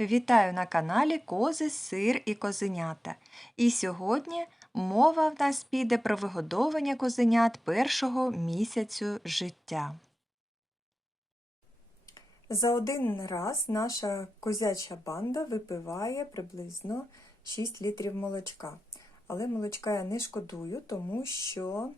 Вітаю на каналі Кози, Сир і Козенята. І сьогодні мова в нас піде про вигодовування козенят першого місяцю життя. За один раз наша козяча банда випиває приблизно 6 літрів молочка. Але молочка я не шкодую, тому що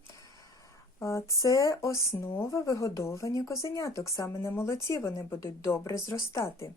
е, це основа вигодовування козеняток. Саме на молоці вони будуть добре зростати.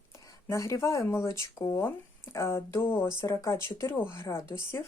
Нагріваю молочко е, до 44 градусів,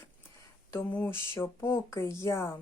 тому що поки я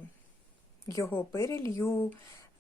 його перелью,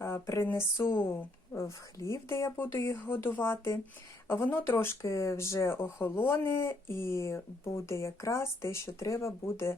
е, принесу в хлів, де я буду їх годувати, воно трошки вже охолоне і буде якраз те, що треба, буде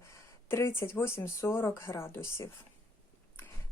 38-40 градусів.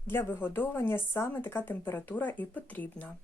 Для вигодовування саме така температура і потрібна.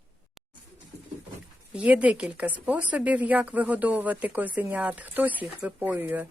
Є декілька способів, як вигодовувати козенят. Хтось їх випоює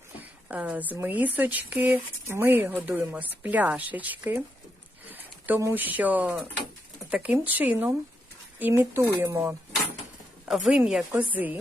е, з мисочки, ми годуємо з пляшечки, тому що таким чином імітуємо вим'я кози,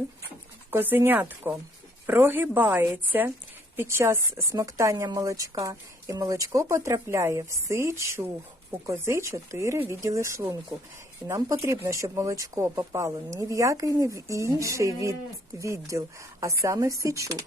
козенятко прогибається під час смоктання молочка, і молочко потрапляє в сичух. У кози 4 відділи шлунку. І нам потрібно, щоб молочко попало ні в який не в інший від, відділ, а саме в сечух.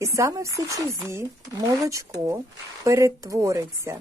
І саме в сечузі молочко перетвориться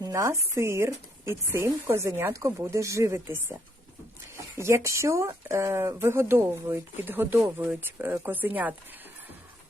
на сир, і цим козенятко буде живитися. Якщо е, вигодовують, підгодовують е, козенят,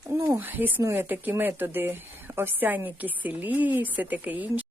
ну, існує такі методи овсяні киселі, все таке інше.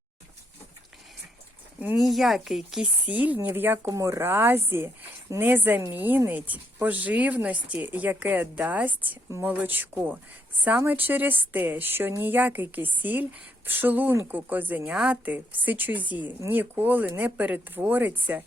Ніякий кисіль ні в якому разі не замінить поживності, яке дасть молочко. Саме через те, що ніякий кисіль в шлунку козеняти в сичузі ніколи не перетвориться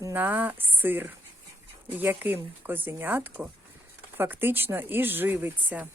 на сир, яким козенятко фактично і живиться.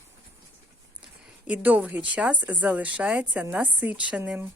І довгий час залишається насиченим.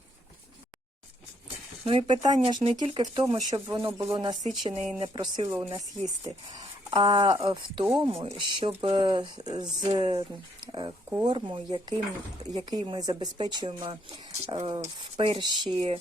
Ну і питання ж не тільки в тому, щоб воно було насичене і не просило у нас їсти, а в тому, щоб е, з е, корму, яким, який ми забезпечуємо е, в перші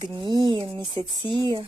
дні, місяці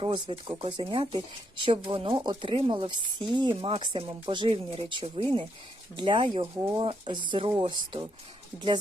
розвитку козеняти, щоб воно отримало всі максимум поживні речовини для його зросту. Для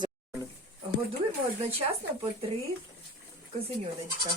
Годуємо одночасно по три козеньоночка.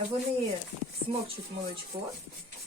Вони смокчуть молочко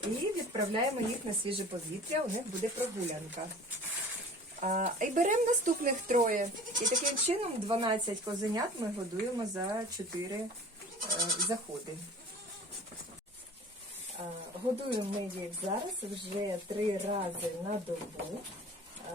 і відправляємо їх на свіже повітря, у них буде прогулянка. А, І беремо наступних троє. І таким чином 12 козенят ми годуємо за 4 е, заходи. Годуємо ми їх зараз вже три рази на добу. Е,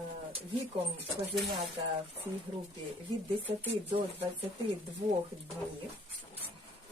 Віком козенята в цій групі від 10 до 22 днів.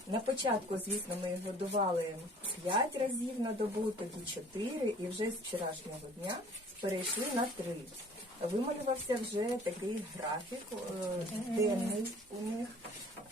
На початку, звісно, ми їх годували 5 разів на добу, тоді 4, і вже з вчорашнього дня перейшли на 3. Вималювався вже такий графік е, денний у них,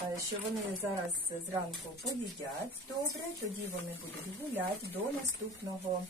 е, що вони зараз зранку поїдять добре, тоді вони будуть гуляти до наступного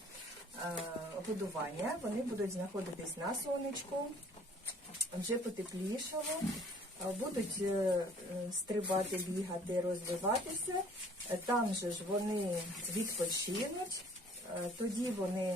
годування. Вони будуть знаходитись на сонечку, вже потеплішало, е, будуть е, е, стрибати, бігати, розвиватися. Е, Там же ж вони відпочинуть, е, тоді вони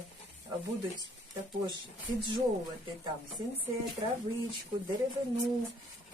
е, будуть також піджовувати там сінце, травичку, деревину,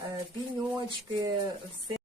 е, піньочки, все.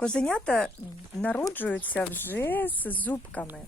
Козенята народжуються вже з зубками.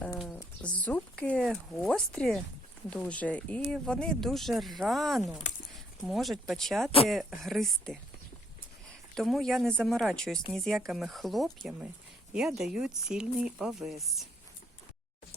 Е, Зубки гострі дуже, і вони дуже рано можуть почати гризти. Тому я не заморачуюсь ні з якими хлоп'ями, я даю цільний овес.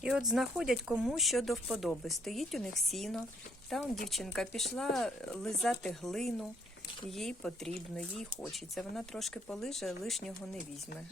І от знаходять кому що до вподоби. Стоїть у них сіно, там дівчинка пішла лизати глину, їй потрібно, їй хочеться. Вона трошки полиже, лишнього не візьме.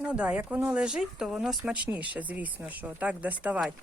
Ну так, да, як воно лежить, то воно смачніше, звісно, що так доставати,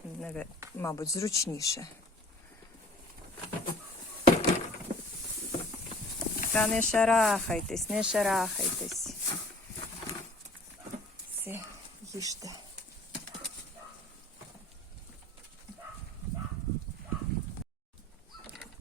мабуть, зручніше. Та не шарахайтесь, не шарахайтесь. Все, їжте.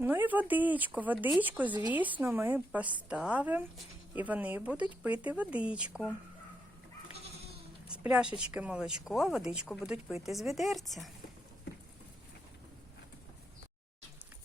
Ну і водичку. Водичку, звісно, ми поставимо і вони будуть пити водичку. З пляшечки молочко, водичку будуть пити з відерця.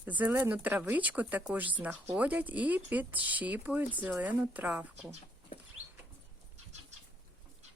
Зелену травичку також знаходять і підщіпують зелену травку.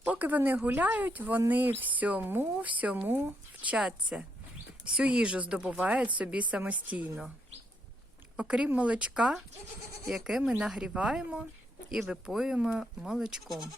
Поки вони гуляють, вони всьому, всьому вчаться. Всю їжу здобувають собі самостійно. Окрім молочка, яке ми нагріваємо і випоюємо молочком.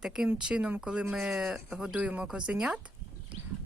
Таким чином, коли ми годуємо козенят,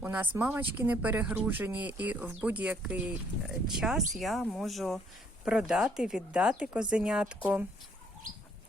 у нас мамочки не перегружені, і в будь-який е, час я можу продати, віддати козенятко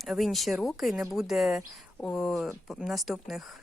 в інші руки, не буде у наступних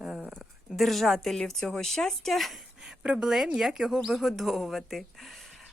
е, держателів цього щастя проблем, як його вигодовувати.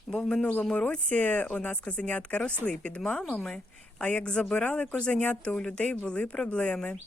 Бо в минулому році у нас козенятка росли під мамами, а як забирали козенят, то у людей були проблеми,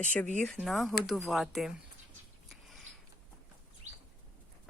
щоб їх нагодувати.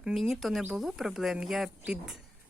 Мені то не було проблем. Я під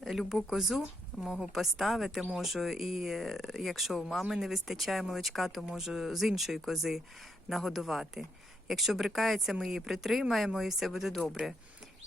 любу козу можу поставити, можу, і е, якщо у мами не вистачає молочка, то можу з іншої кози нагодувати. Якщо брикається, ми її притримаємо і все буде добре.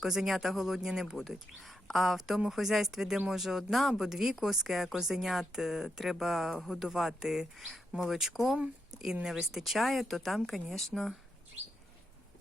Козенята голодні не будуть. А в тому хазяйстві, де може одна або дві коски, а козенят е, треба годувати молочком і не вистачає, то там, звісно,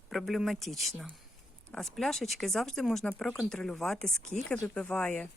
проблематично. А з пляшечки завжди можна проконтролювати, скільки випиває.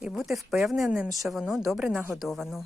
І бути впевненим, що воно добре нагодовано.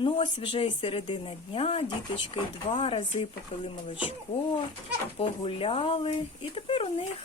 Ну, ось вже і середина дня, діточки два рази попили молочко, погуляли, і тепер у них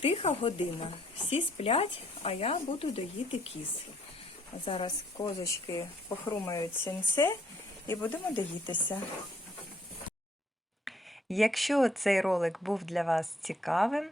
тиха година. Всі сплять, а я буду доїти кіз. Зараз козочки похрумають сенце і будемо доїтися. Якщо цей ролик був для вас цікавим,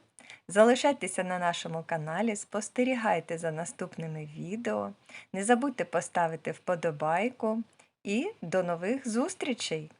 залишайтеся на нашому каналі, спостерігайте за наступними відео, не забудьте поставити вподобайку і до нових зустрічей!